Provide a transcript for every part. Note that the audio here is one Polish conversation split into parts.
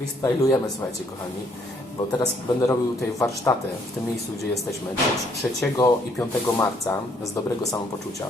freestylujemy, słuchajcie, kochani, bo teraz będę robił tutaj warsztaty w tym miejscu, gdzie jesteśmy, 3 i 5 marca z dobrego samopoczucia.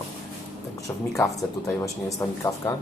Także w Mikawce tutaj właśnie jest ta Mikawka.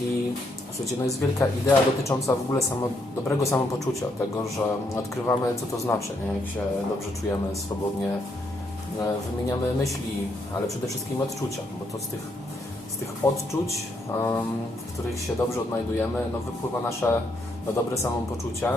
I słuchajcie, no jest wielka idea dotycząca w ogóle samo, dobrego samopoczucia, tego, że odkrywamy, co to znaczy, nie? jak się dobrze czujemy, swobodnie e, wymieniamy myśli, ale przede wszystkim odczucia, bo to z tych, z tych odczuć, w których się dobrze odnajdujemy, no wypływa nasze no, dobre samopoczucie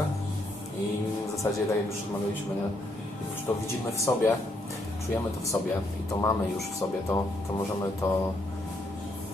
i w zasadzie, tak jak już rozmawialiśmy, już to widzimy w sobie, czujemy to w sobie i to mamy już w sobie, to, to możemy to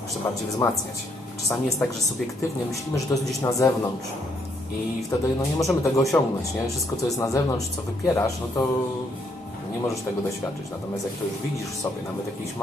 jeszcze bardziej wzmacniać. Czasami jest tak, że subiektywnie myślimy, że to jest gdzieś na zewnątrz i wtedy no, nie możemy tego osiągnąć. Nie? Wszystko, co jest na zewnątrz, co wypierasz, no to nie możesz tego doświadczyć. Natomiast jak to już widzisz w sobie, nawet w jakiejś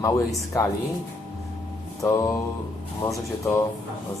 małej, skali, to może się to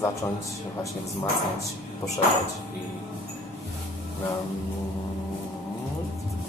zacząć właśnie wzmacniać, poszerzać i em,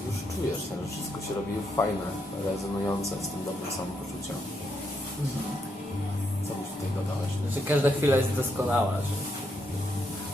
już czujesz, że wszystko się robi fajne, rezonujące z tym dobrym samopoczuciem. Co byś tutaj dodałeś? Że każda chwila jest doskonała, że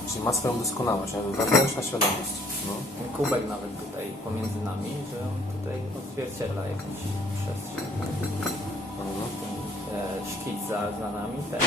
Czyli ma swoją doskonałość, nie? wewnętrzna świadomość. No. kubek nawet tutaj pomiędzy nami, że on tutaj odzwierciedla jakąś przestrzeń. E, szkic za, za nami, ten,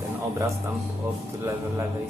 ten obraz tam od lewej, lewej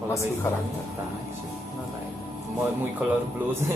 po Ma lewej swój stronie. charakter. Tak, się nadaje. Mój, mój kolor bluzy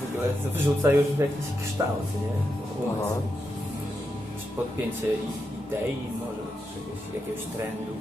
w ogóle wrzuca już w jakiś kształt, nie? Aha. Czy podpięcie i- idei, może czegoś, jakiegoś trendu.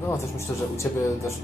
no też myślę, że u Ciebie też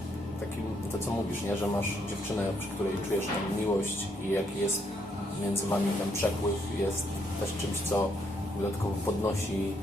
takim, to co mówisz, nie? że masz dziewczynę, przy której czujesz tę miłość i jaki jest między Wami ten przepływ jest też czymś, co dodatkowo podnosi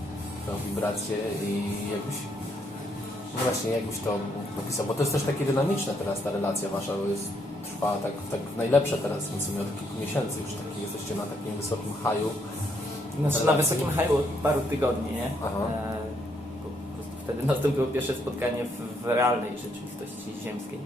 tę wibrację i jakbyś no właśnie, jakbyś to napisał, bo to jest też takie dynamiczne teraz ta relacja Wasza, bo jest, trwa tak, tak najlepsze teraz, w sumie od kilku miesięcy już taki, jesteście na takim wysokim haju. Znaczy na wysokim haju od paru tygodni, nie? Aha. E, po prostu wtedy nastąpiło pierwsze spotkanie w, w realnej rzeczywistości ziemskiej.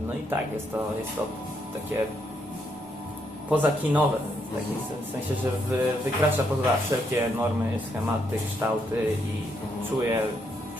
No i tak, jest to, jest to takie pozakinowe, w takim sen- sensie, że wy, wykracza poza wszelkie normy, schematy, kształty i czuje,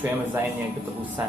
czujemy wzajemnie jakby to był sen.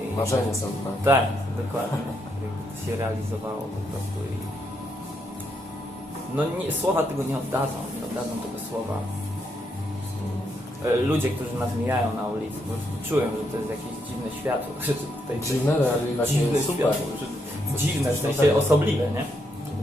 E, i- Marzenia są, tak? tak, dokładnie. Jakby to się realizowało po prostu i... No nie, słowa tego nie oddadzą, nie oddadzą tego słowa. E, Ludzie, którzy nas mijają na ulicy, po prostu czują, że to jest jakieś dziwne światło, że tutaj Dziwne, ale dziwne światło, dziwne, w sensie osobliwe, nie?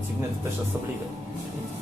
Dziwne to też osobliwe.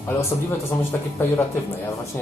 Ale osobliwe to są już takie pejoratywne. Ja właśnie,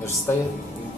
wiesz, staję,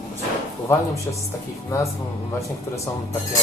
właśnie uwalniam się z takich nazw właśnie, które są takie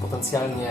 potencjalnie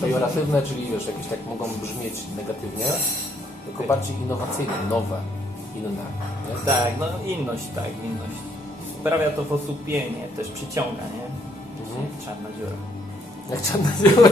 pejoratywne, czyli wiesz, jakieś tak mogą brzmieć negatywnie, tylko bardziej innowacyjne, nowe, inne. Nie? Tak, no inność, tak, inność. Sprawia to posłupienie, też przyciąga, nie? Mhm. Czarna dziura. Jak czarna dziura.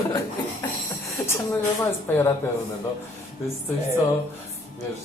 czarna dziura jest pejoratywne, no. To jest coś, co, wiesz,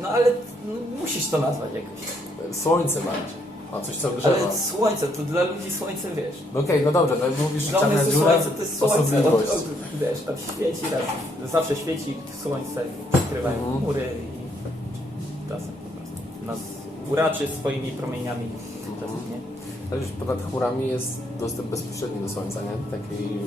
No ale no, musisz to nazwać jakoś. słońce bardziej. O, coś, co grzewa. Ale słońce, to dla ludzi słońce, wiesz. No okej, no dobrze, no mówisz, Dla czarna dziura, słońce to jest słońce. Od, osobliwość. od, wiesz, od świeci raz. Zawsze świeci słońce przykrywają Mhm. chmury i czasem po prostu nas uraczy swoimi promieniami. Czasem nie. Ale już ponad chmurami jest dostęp bezpośredni do słońca, nie? Taki, yy,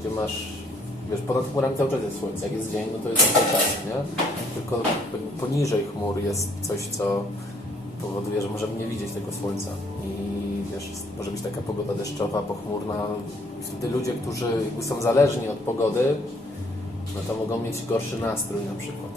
gdzie masz, wiesz, ponad chmurami cały czas jest słońce. Jak jest dzień, no to jest cały czas, nie? Tylko poniżej chmur jest coś, co powoduje, że możemy nie widzieć tego słońca. I wiesz, może być taka pogoda deszczowa, pochmurna. Wtedy ludzie, którzy są zależni od pogody, no to mogą mieć gorszy nastrój na przykład.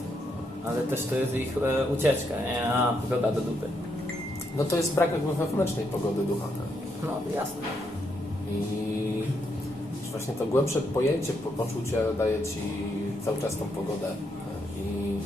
Ale też to jest ich e, ucieczka, nie? A, pogoda do dupy. No to jest brak jakby wewnętrznej pogody ducha. nie? No, jasne. I właśnie to głębsze pojęcie, po- poczucie daje Ci cały czas tą pogodę. I,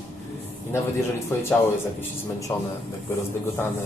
I nawet jeżeli Twoje ciało jest jakieś zmęczone, jakby rozdygotane,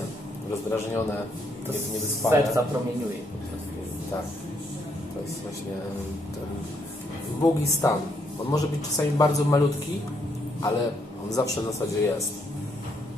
rozdrażnione, To nie, niewyspane, serca promieniuje tak, to jest właśnie ten ubogi stan. On może być czasami bardzo malutki, ale on zawsze w zasadzie jest.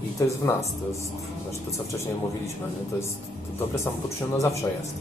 I to jest w nas, to jest znaczy to, co wcześniej mówiliśmy, nie? to jest to dobre samopoczucie, ono zawsze jest.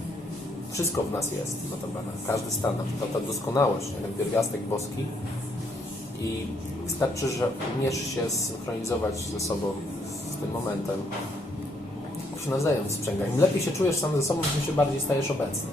Wszystko w nas jest, notabene. Każdy stan, przykład ta doskonałość, jak pierwiastek boski i wystarczy, że umiesz się synchronizować ze sobą, z tym momentem, nawzajem sprzęga. Im lepiej się czujesz sam ze sobą, tym się bardziej stajesz obecny.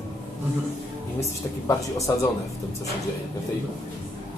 Im jesteś taki bardziej osadzony w tym, co się dzieje. W tej,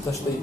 też tej,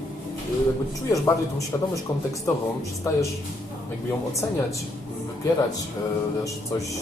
jakby czujesz bardziej tą świadomość kontekstową, przestajesz jakby ją oceniać, wypierać e, wiesz, coś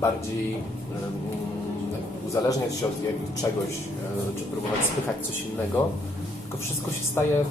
bardziej uzależniać się od jakiegoś czegoś, e, czy próbować spychać coś innego, tylko wszystko się staje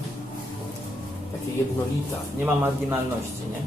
takie jednolite. Nie ma marginalności, nie?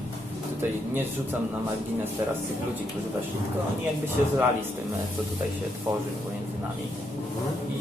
Tutaj nie zrzucam na margines teraz tych ludzi, którzy weszli, tylko oni jakby się zrali z tym, e, co tutaj się tworzy pomiędzy nami. I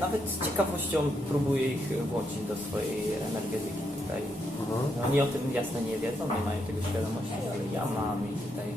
nawet z ciekawością próbuję ich włączyć do swojej energetyki tutaj. Oni o tym jasne nie wiedzą, nie mają tego świadomości, ale ja mam i tutaj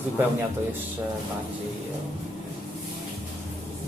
uzupełnia to jeszcze bardziej. e,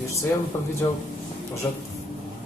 Wiesz co, ja bym powiedział, że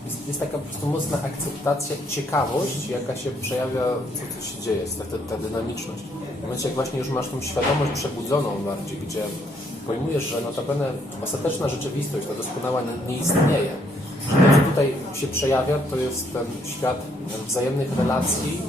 jest, jest taka po prostu mocna akceptacja i ciekawość, jaka się przejawia, co tu się dzieje, ta, ta, ta dynamiczność. W momencie, jak właśnie już masz tą świadomość przebudzoną bardziej, gdzie pojmujesz, że notabene ostateczna rzeczywistość, ta doskonała nie, nie istnieje. To, co tutaj się przejawia, to jest ten świat wzajemnych relacji,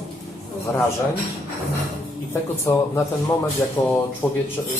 wrażeń, tego, co na ten moment jako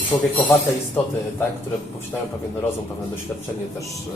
człowiekowate istoty, tak, które posiadają pewien rozum, pewne doświadczenie też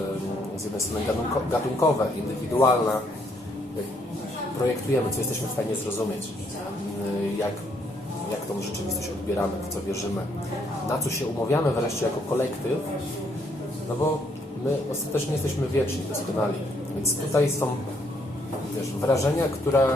z jednej strony gatunko, gatunkowe, indywidualne, projektujemy, co jesteśmy w stanie zrozumieć, em, jak, jak tą rzeczywistość odbieramy, w co wierzymy, na co się umawiamy wreszcie jako kolektyw, no bo my ostatecznie jesteśmy wieczni, doskonali. Więc tutaj są wiesz, wrażenia, które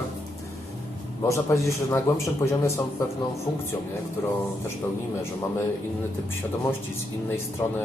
można powiedzieć, że na głębszym poziomie są pewną funkcją, nie? którą też pełnimy, że mamy inny typ świadomości, z innej strony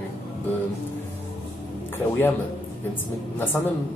jakby kreujemy. Więc na samym,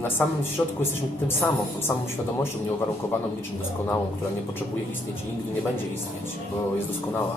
na samym środku jesteśmy tym samą, tą samą świadomością nieuwarunkowaną, niczym doskonałą, która nie potrzebuje istnieć i nigdy nie będzie istnieć, bo jest doskonała.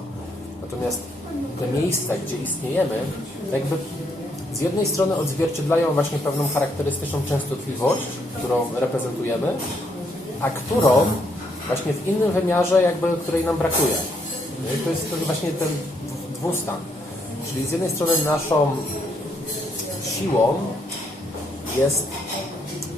Natomiast te miejsca, gdzie istniejemy, jakby z jednej strony odzwierciedlają właśnie pewną charakterystyczną częstotliwość, którą reprezentujemy, a którą właśnie w innym wymiarze, jakby której nam brakuje. No i to jest właśnie ten dwustan. Czyli z jednej strony naszą siłą jest,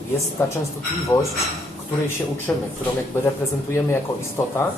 jest ta częstotliwość, której się uczymy, którą jakby reprezentujemy jako istota,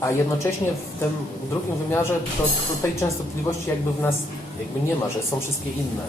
a jednocześnie w tym drugim wymiarze to, to tej częstotliwości jakby w nas jakby nie ma, że są wszystkie inne.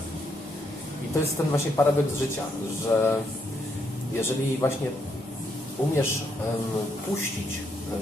I to jest ten właśnie paradoks życia, że jeżeli właśnie umiesz puścić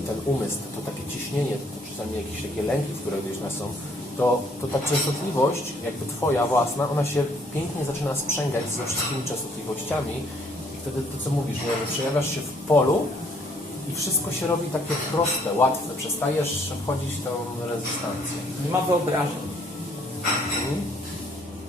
ten umysł, to takie ciśnienie, to czasami jakieś takie lęki, które gdzieś nas są, to, to ta częstotliwość, jakby twoja własna, ona się pięknie zaczyna sprzęgać ze wszystkimi częstotliwościami i wtedy to, co mówisz, nie? przejawiasz się w polu i wszystko się robi takie proste, łatwe, przestajesz wchodzić w tą rezystancję. Nie ma wyobrażeń.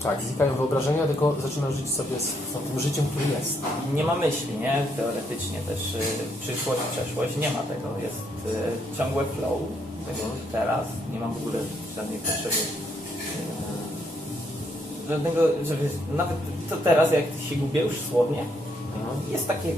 Tak, znikają wyobrażenia, tylko zaczynasz żyć sobie z, z tym życiem, które jest. Nie ma myśli, nie? Teoretycznie też y, przyszłość, przeszłość, nie ma tego. Jest y, ciągłe flow tego teraz. Nie ma w ogóle żadnej potrzeby y, żadnego, żeby nawet to teraz, jak się gubię już słownie, jest takie,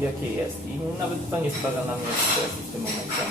jakie jest. I nawet to nie sprawia na mnie stresu w tym momencie.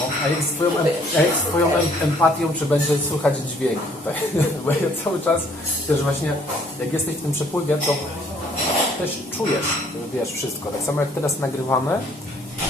No, a jak em- a jak em- empatią, czy będzie słychać dźwięk tutaj? Bo ja cały czas, też właśnie, jak jesteś w tym przepływie, to też czujesz, wiesz, wszystko. Tak samo jak teraz nagrywamy,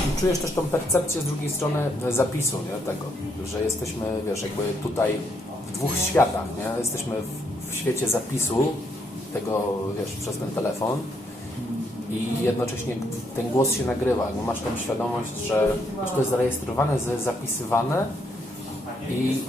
i czujesz też tą percepcję z drugiej strony zapisu, nie? Tego, że jesteśmy, wiesz, jakby tutaj w dwóch światach, nie? Jesteśmy w, w świecie zapisu tego, wiesz, przez ten telefon i jednocześnie ten głos się nagrywa. No masz tą świadomość, że to jest zarejestrowane, zapisywane i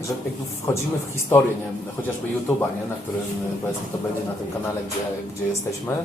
że wchodzimy w historię, nie? chociażby YouTube'a, nie? na którym powiedzmy to będzie na tym kanale, gdzie, gdzie jesteśmy.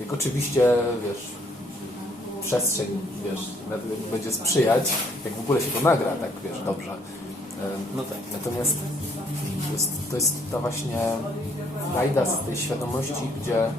Jak oczywiście, wiesz, przestrzeń, wiesz, będzie sprzyjać, jak w ogóle się to nagra, tak, wiesz, dobrze. No tak. Natomiast jest, to jest ta właśnie frajda z tej świadomości, gdzie e,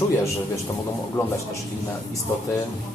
czujesz, że wiesz, to mogą oglądać też inne istoty,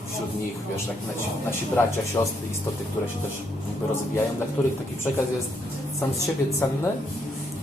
wśród nich, wiesz, jak nasi, nasi bracia, siostry, istoty, które się też jakby rozwijają, dla których taki przekaz jest sam z siebie cenny,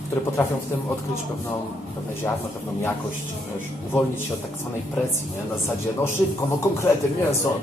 które potrafią w tym odkryć pewną, pewne ziarno, pewną jakość, wiesz, uwolnić się od tak zwanej presji, nie? na zasadzie, no szybko, no konkrety, mięso,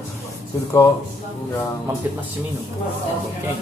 tylko Mam 15 minut, albo 5.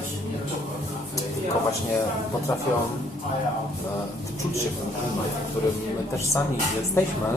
tylko właśnie potrafią e, czuć się w tym klimacie, w którym my też sami jesteśmy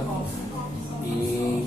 i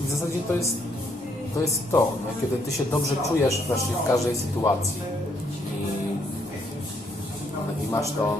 w zasadzie to jest to jest to, kiedy ty się dobrze czujesz właśnie w każdej sytuacji i, i masz tą,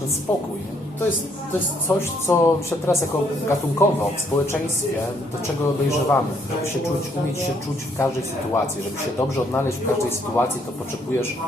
ten spokój. To, jest, to jest coś, co się teraz jako gatunkowo w społeczeństwie, do czego dojrzewamy. Żeby się czuć, umieć się czuć w każdej sytuacji, żeby się dobrze odnaleźć w każdej sytuacji, to potrzebujesz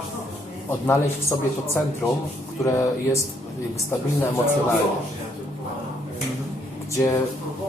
odnaleźć w sobie to centrum, które jest stabilne emocjonalnie gdzie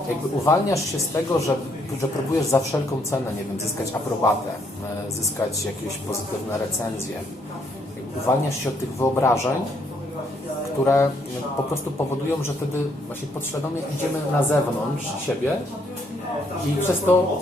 jakby uwalniasz się z tego, że, że próbujesz za wszelką cenę, nie wiem, zyskać aprobatę, e, zyskać jakieś pozytywne recenzje. Uwalniasz się od tych wyobrażeń, które po prostu powodują, że wtedy właśnie podświadomie idziemy na zewnątrz siebie i przez to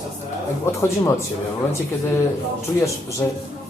odchodzimy od siebie. W momencie, kiedy czujesz, że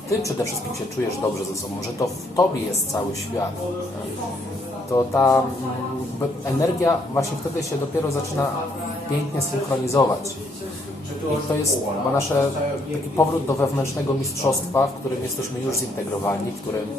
ty przede wszystkim się czujesz dobrze ze sobą, że to w tobie jest cały świat, to ta mm, energia właśnie wtedy się dopiero zaczyna pięknie synchronizować. I to jest chyba nasze taki powrót do wewnętrznego mistrzostwa, w którym jesteśmy już zintegrowani, w którym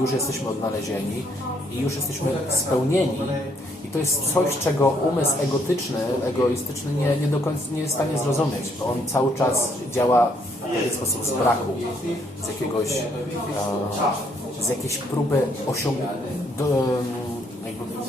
już jesteśmy odnalezieni i już jesteśmy spełnieni. I to jest coś, czego umysł egotyczny, egoistyczny nie, nie do końca nie jest w stanie zrozumieć, bo on cały czas działa w pewien sposób z braku, z jakiegoś, e, z jakiejś próby osiągnięcia,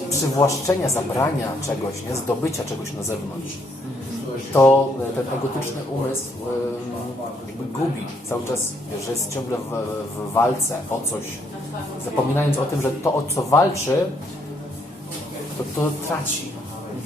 przywłaszczenia, zabrania czegoś, nie? zdobycia czegoś na zewnątrz to e, ten egotyczny umysł gubi cały czas, że jest ciągle w, w walce o coś, zapominając o tym, że to o co walczy, to, to traci.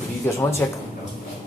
I wiesz, w momencie jak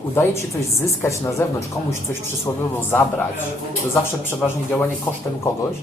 udaje Ci coś zyskać na zewnątrz, komuś coś przysłowiowo zabrać, to zawsze przeważnie działanie kosztem kogoś,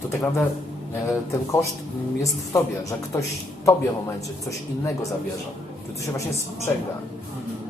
to tak naprawdę e, ten koszt mm, jest w Tobie, że ktoś Tobie momencie coś innego zabierze. To, to się właśnie sprzęga.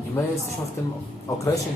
I my jesteśmy w tym okresie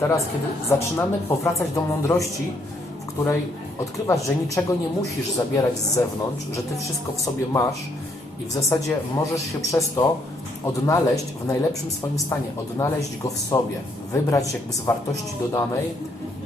teraz, kiedy zaczynamy powracać do mądrości, w której odkrywasz, że niczego nie musisz zabierać z zewnątrz, że ty wszystko w sobie masz i w zasadzie możesz się przez to odnaleźć w najlepszym swoim stanie, odnaleźć go w sobie, wybrać jakby z wartości dodanej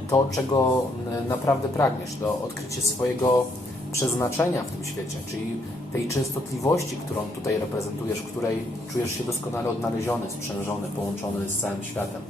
to, czego naprawdę pragniesz, to odkrycie swojego przeznaczenia w tym świecie, czyli tej częstotliwości, którą tutaj reprezentujesz, w której czujesz się doskonale odnaleziony, sprzężony, połączony z całym światem,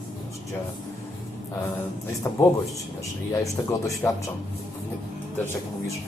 gdzie e, jest ta błogość też i ja już tego doświadczam. Też jak mówisz, e,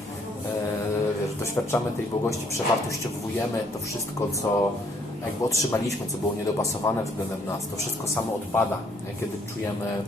wiesz, doświadczamy tej błogości, przewartościowujemy to wszystko, co jakby otrzymaliśmy, co było niedopasowane względem nas. To wszystko samo odpada, kiedy czujemy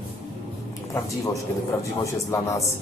prawdziwość, kiedy prawdziwość jest dla nas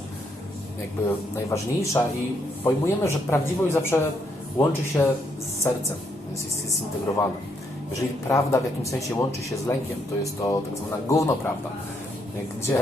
jakby najważniejsza i pojmujemy, że prawdziwość zawsze łączy się z sercem, jest, jest, jest zintegrowana. Jeżeli prawda w jakimś sensie łączy się z lękiem, to jest to tak zwana gówno prawda, gdzie,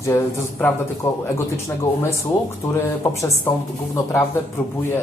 gdzie to jest prawda tylko egotycznego umysłu, który poprzez tą gówno prawdę próbuje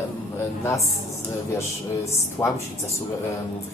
nas, wiesz, stłamsić, zasu-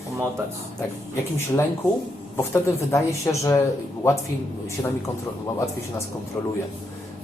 Umotać. tak, w jakimś lęku, bo wtedy wydaje się, że łatwiej się, nami kontro- łatwiej się nas kontroluje.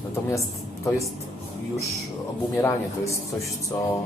Natomiast to jest już obumieranie, to jest coś, co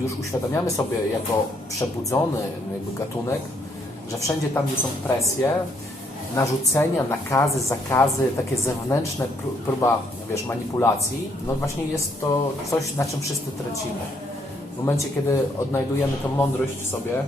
już uświadamiamy sobie jako przebudzony jakby gatunek, że wszędzie tam, gdzie są presje, narzucenia, nakazy, zakazy, takie zewnętrzne pró- próba, wiesz, manipulacji, no właśnie jest to coś, na czym wszyscy tracimy. W momencie, kiedy odnajdujemy tą mądrość w sobie,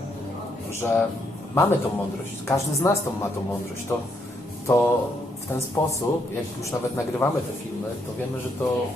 że mamy tą mądrość, każdy z nas tą ma tą mądrość, to, to w ten sposób, jak już nawet nagrywamy te filmy, to wiemy, że to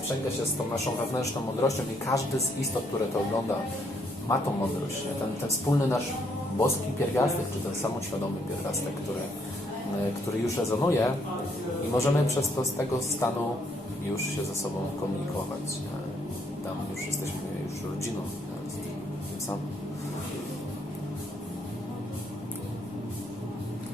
sprzęga się z tą naszą wewnętrzną mądrością i każdy z istot, które to ogląda, ma tą mądrość. Ten, ten wspólny nasz boski pierwiastek, czy ten samoświadomy pierwiastek, który, y, który już rezonuje i możemy przez to z tego stanu już się ze sobą komunikować. Tam już jesteśmy już rodziną tym samym.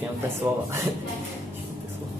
Święte słowa. Święte słowa.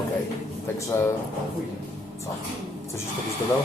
Okej, także co? Coś jeszcze byś dodał? E,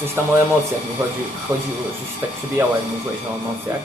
coś tam o emocjach mi chodzi, chodziło, że się tak przebijało, jak mówiłeś o emocjach,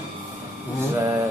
że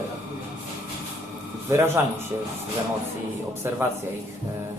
wyrażanie się z emocji, obserwacja ich, e,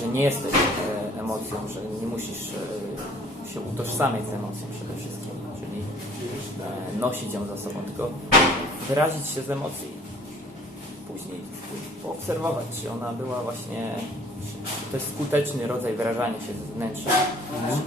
że nie jesteś e, emocją, że nie musisz e, się utożsamiać z emocją przede wszystkim, nosić ją za sobą, tylko wyrazić się z emocji. Później poobserwować, czy ona była właśnie to jest skuteczny rodzaj wyrażania się ze wnętrza,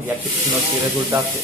jakie przynosi rezultaty.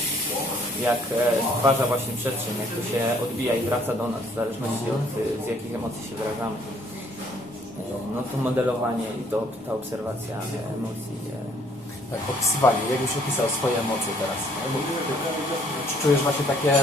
jak e, stwarza właśnie przestrzeń, jak to się odbija i wraca do nas, w zależności od e, z jakich emocji się wyrażamy. E, No to modelowanie i to, ta obserwacja e, emocji. Tak, opisywanie. Opisał swoje emocje teraz? Czy czujesz właśnie takie,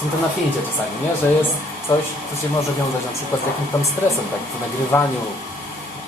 są te napięcia czasami, nie? Że jest coś, co się może wiązać na przykład z jakimś tam stresem, tak, w nagrywaniu,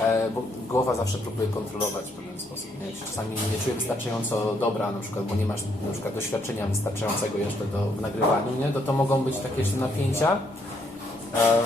e, bo głowa zawsze próbuje kontrolować w pewien sposób. Nie? Czasami nie czuje wystarczająco dobra, na przykład, bo nie masz na przykład doświadczenia wystarczającego jeszcze do w nagrywaniu, nie? To to mogą być takie się napięcia. E,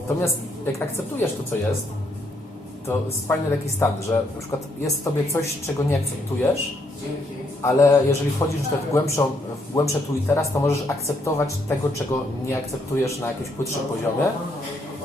natomiast jak akceptujesz to, co jest, to jest fajny taki stan, że na przykład jest w tobie coś, czego nie akceptujesz, ale jeżeli wchodzisz w głębszą, w głębsze tu i teraz, to możesz akceptować tego, czego nie akceptujesz na jakimś płytszym poziomie.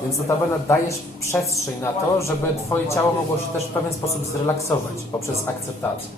Więc notabene dajesz przestrzeń na to, żeby twoje ciało mogło się też w pewien sposób zrelaksować poprzez akceptację.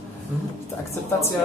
Ta akceptacja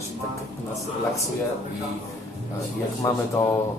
się tak nas relaksuje i e, jak mamy to,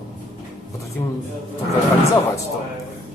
potrafimy to werbalizować, to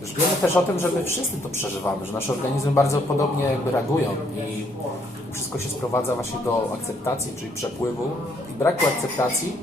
już wiemy też o tym, że my wszyscy to przeżywamy, że nasze organizmy bardzo podobnie jakby reagują i wszystko się sprowadza właśnie do akceptacji, czyli przepływu i braku akceptacji,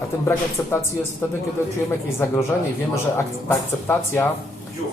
a ten brak akceptacji jest wtedy, kiedy czujemy jakieś zagrożenie i wiemy, że ta akceptacja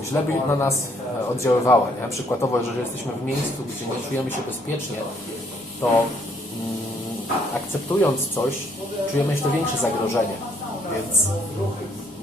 źle by na nas e, oddziaływała. Nie? Przykładowo, jeżeli jesteśmy w miejscu, gdzie nie czujemy się bezpiecznie, to mm, akceptując coś, czujemy jeszcze większe zagrożenie. Więc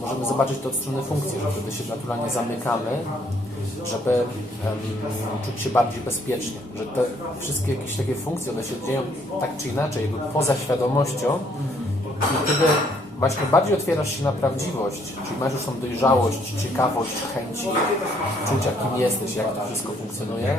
możemy zobaczyć to od strony funkcji, że wtedy się naturalnie zamykamy, żeby em, czuć się bardziej bezpiecznie. Że te wszystkie jakieś takie funkcje, one się dzieją tak czy inaczej, poza świadomością i wtedy właśnie bardziej otwierasz się na prawdziwość, czyli masz już tą dojrzałość, ciekawość, chęci, czucia, kim jesteś, jak to wszystko funkcjonuje,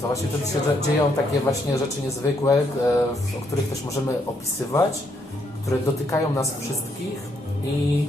to właśnie wtedy się dzie- dzieją takie właśnie rzeczy niezwykłe, e, o których też możemy opisywać, które dotykają nas wszystkich i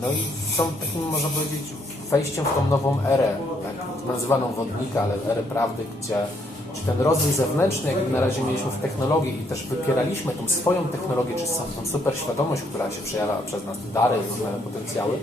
no i są takim, można powiedzieć, wejściem w tą nową erę, tak nazywaną wodnika, ale erę prawdy, gdzie czy ten rozwój zewnętrzny, jakby na razie mieliśmy w technologii i też wypieraliśmy tą swoją technologię, czy tą super świadomość, która się przejawia przez nas, dary, różne potencjały,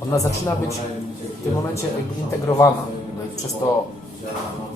ona zaczyna być w tym momencie jakby integrowana. No przez to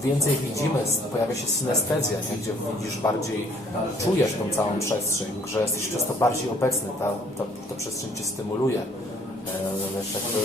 więcej widzimy, pojawia się synestezja, gdzie widzisz bardziej, czujesz tą całą przestrzeń, że jesteś przez to bardziej obecny, ta, ta, ta przestrzeń cię stymuluje. Wiesz, jakby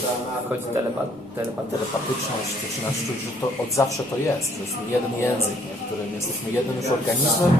Wchodzi telepa, telepa, telepatyczność, zaczynasz czuć, że to od zawsze to jest, to jest jeden język, w którym jesteśmy jednym już organizmem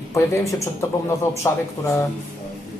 i pojawiają się przed Tobą nowe obszary, które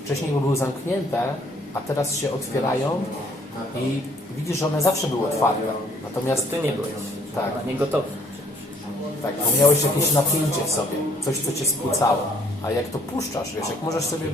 wcześniej były zamknięte, a teraz się otwierają i widzisz, że one zawsze były otwarte. Natomiast Ty nie byłeś Tak. nie gotowy. tak, bo miałeś jakieś napięcie w sobie, coś, co cię skłócało. A jak to puszczasz, wiesz, jak możesz sobie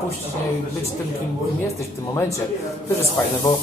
puścić, być tym, kim, jesteś w tym momencie, to też jest fajne, bo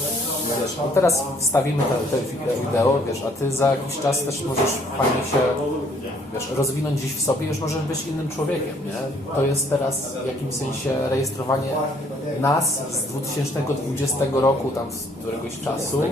wiesz, no teraz wstawimy te, te wi- wideo, wiesz, a ty za jakiś czas też możesz fajnie się wiesz, rozwinąć gdzieś w sobie już możesz być innym człowiekiem, nie? To jest teraz w jakimś sensie rejestrowanie nas z 2020 roku, tam z któregoś czasu,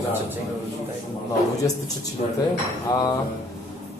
no 23 luty, a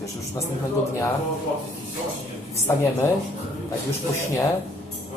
wiesz, już następnego dnia wstaniemy, tak już po śnie,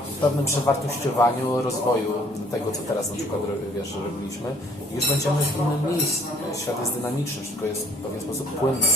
w pewnym przewartościowaniu rozwoju tego, co teraz na przykład wiesz, robiliśmy i już będziemy w innym miejscu. Świat jest dynamiczny, wszystko jest w pewien sposób płynne.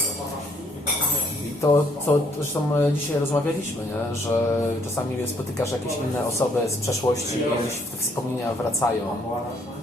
I to, co zresztą dzisiaj rozmawialiśmy, nie? że czasami spotykasz jakieś inne osoby z przeszłości i te wspomnienia wracają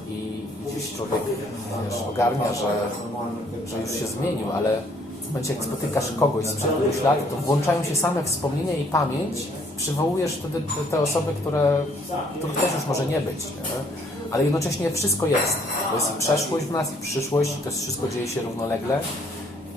i gdzieś człowiek wiesz, ogarnia, że, że już się zmienił, ale momencie jak spotykasz kogoś sprzed iluś lat, to włączają się same wspomnienia i pamięć, przywołujesz wtedy te, osoby, które, których też już może nie być. Nie? Ale jednocześnie wszystko jest. To jest i przeszłość w nas, i przyszłość, i to wszystko dzieje się równolegle.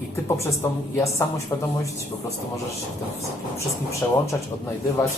I ty poprzez tą ja samoświadomość po prostu możesz się w tym wszystkim przełączać, odnajdywać,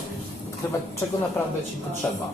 odkrywać, czego naprawdę ci potrzeba.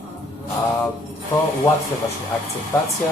A to ułatwia właśnie akceptacja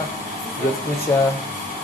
i odkrycie,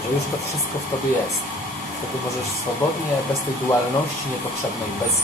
że już to wszystko w tobie jest. Wtedy możesz swobodnie, bez tej dualności niepotrzebnej, bez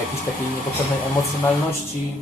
jakiejś takiej niepotrzebnej emocjonalności,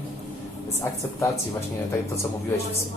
z akceptacji właśnie tak, to, co mówiłeś, z-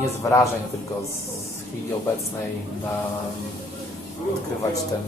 nie z wrażeń, tylko z chwili obecnej na odkrywać ten,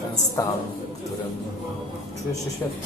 ten stan, w którym czujesz się świetnie.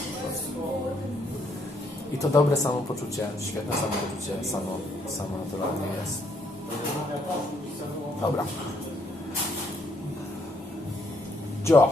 I to dobre samopoczucie, świetne samopoczucie samo, samo naturalnie jest. Dobra. Job.